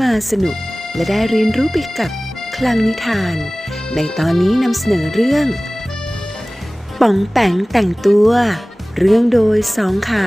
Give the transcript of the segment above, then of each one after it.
มาสนุกและได้เรียนรู้ไปกับคลังนิทาน ในตอนนี้นำเสนอเรื่อง ป๋องแปงแต่งตัว เรื่องโดยสองขา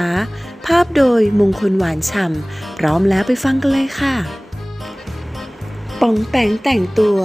ภาพโดยมงคลหวานฉ่ำพร้อมแล้วไปฟังกันเลยค่ะ ป๋องแปงแต่งตัว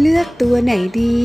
เลือกตัวไหนดี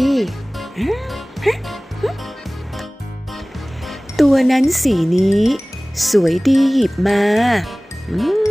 ตัวนั้นสีนี้ สวยดีหยิบมา อืม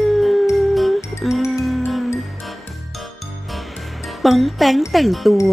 ป๋องแปงแต่งตัว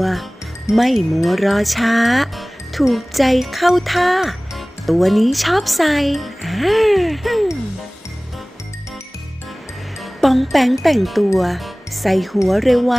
ไม่มัวรอช้า ถูกใจเข้าท่า ตัวนี้ชอบใส่ป๋องแปงแต่งตัว ใส่หัวเร็วไว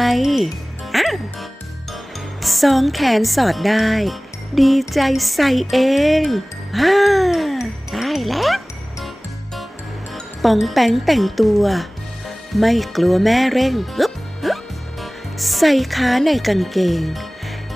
สองแขนสอดได้ ดีใจใส่เองฮ่าได้แล้ว ป๋องแปงแต่งตัว ไม่กลัวแม่เร่งฮึบฮึบ ใส่ขาในกางเกง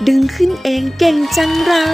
ดึงขึ้นเองเก่งจังเรา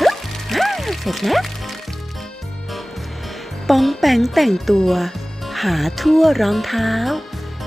ฮึบฮ่าเสร็จแล้วปองแปงแต่งตัว หาทั่วรองเท้า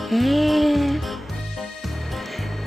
เอ๊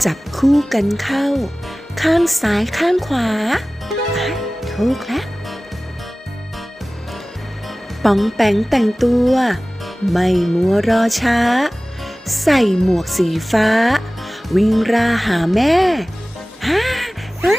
จับคู่กันเข้า ข้างซ้ายข้างขวาถูกแล้วปองแปงแต่งตัว ไม่มัวรอช้า ใส่หมวกสีฟ้า วิ่งราหาแม่ฮ่าฮ่า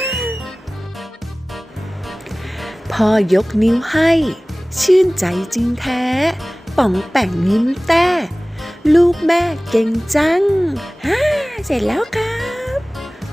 พ่อยกนิ้วให้ ชื่นใจจริงแท้ ป๋องแป่งยิ้มแต้ ลูกแม่เก่งจังฮ่าเสร็จแล้วครับ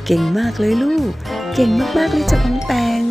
เก่งมากเลยลูก เก่งมากๆเลยจ้ะป๋องแปง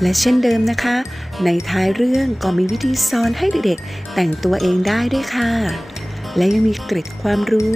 และเช่นเดิมนะคะ ในท้ายเรื่องก็มีวิธีสอนให้เด็กๆ แต่งตัวเองได้ด้วยค่ะ และยังมีเกร็ดความรู้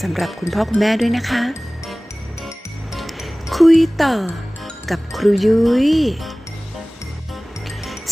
สำหรับคุณพ่อคุณแม่ด้วยนะคะ คุยต่อกับครูยุย้ย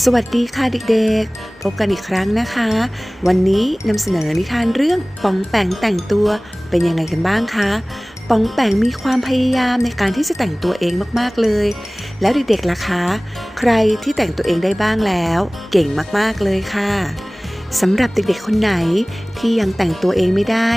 สวัสดีค่ะเด็กๆ พบกันอีกครั้งนะคะ วันนี้นำเสนอนิทานเรื่องปองแปงแต่งตัวเป็นยังไงกันบ้างคะปองแปงมีความพยายามในการที่จะแต่งตัวเองมากๆเลย แล้วเด็กๆล่ะคะ ใครที่แต่งตัวเองได้บ้างแล้ว เก่งมากๆเลยค่ะ สำหรับเด็กๆคนไหนที่ยังแต่งตัวเองไม่ได้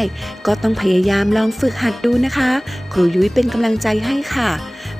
ก็ต้องพยายามลองฝึกหัดดูนะคะ ครูยุ้ยเป็นกำลังใจให้ค่ะ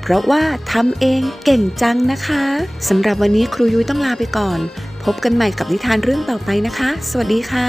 เพราะว่าทำเองเก่งจังนะคะสำหรับวันนี้ครูยุ้ยต้องลาไปก่อน พบกันใหม่กับนิทานเรื่องต่อไปนะคะ สวัสดีค่ะ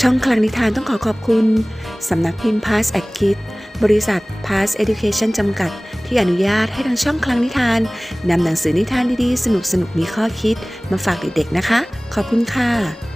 ช่องคลังนิทานต้องขอขอบคุณสำนักพิมพ์ Pass at Kids บริษัท Pass Education จำกัด ที่อนุญาตให้ทางช่องคลังนิทานนำหนังสือนิทานดีๆ สนุกๆ มีข้อคิดมาฝากเด็กๆนะคะ ขอบคุณค่ะ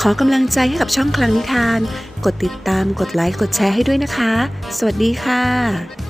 ขอกำลังใจให้กับช่องคลังนิทาน กดติดตาม กดไลค์ กดแชร์ให้ด้วยนะคะ สวัสดีค่ะ